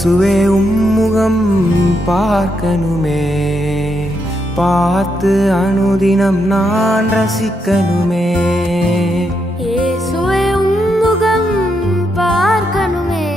இயேசுவே உம்முகம் பார்க்கணுமே. பார்த்து அனுதினம் நான் ரசிக்கணுமே. இயேசுவே உம்முகம் பார்க்கணுமே.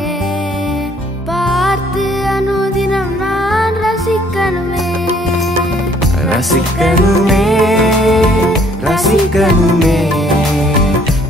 பார்த்து அனுதினம் நான் ரசிக்கணுமே. ரசிக்கணுமே ரசிக்கணுமே.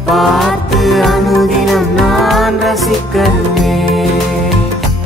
பார்த்து அனுதினம் நான் ரசிக்கணுமே.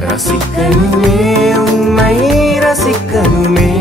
ரசிக்கணுமே உம்மை ரசிக்கணுமே.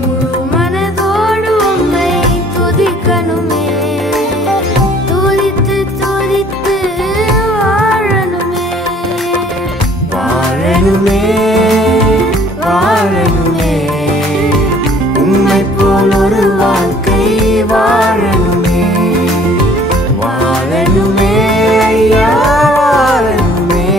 முழு மனதோடு உம்மை துதிக்கணுமே. துதித்து துதித்து வாழணுமே. வாழணுமே வாழணுமே.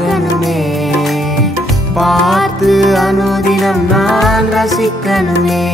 பார்க்கணுமே பார்த்து அனுதினம் நான் ரசிக்கணுமே.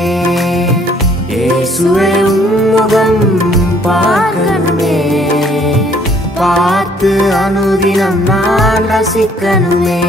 இயேசுவே உம்முகம் பார்க்கணுமே. பார்த்து அனுதினம் நான் ரசிக்கணுமே.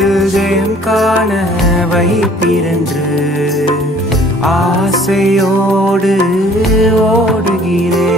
ஒட்டத்தில் ஜெயம் காண வைப்பிரன்று ஆசையோடு ஓடுகிறேன்.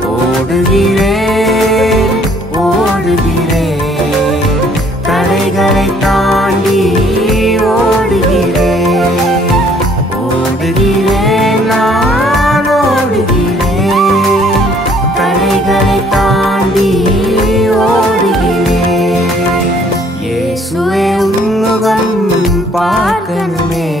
உம்முகம் பார்க்கணுமே.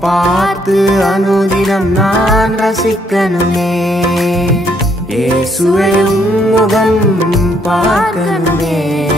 பார்த்து அனுதினம் நான் ரசிக்கணுமே. இயேசுவே உம்முகம் பார்க்கணுமே.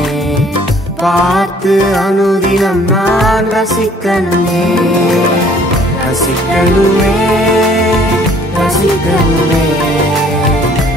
பார்த்து அனுதினம் நான் ரசிக்கணுமே. ரசிக்கணுமே ரசிக்கணுமே.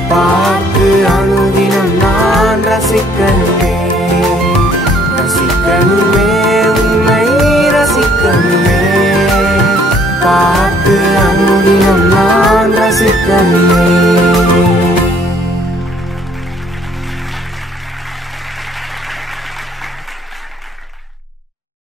பார்த்து அனுதினம் நான் ரசிக்கணுமே. ரசிக்கணுமே உண்மை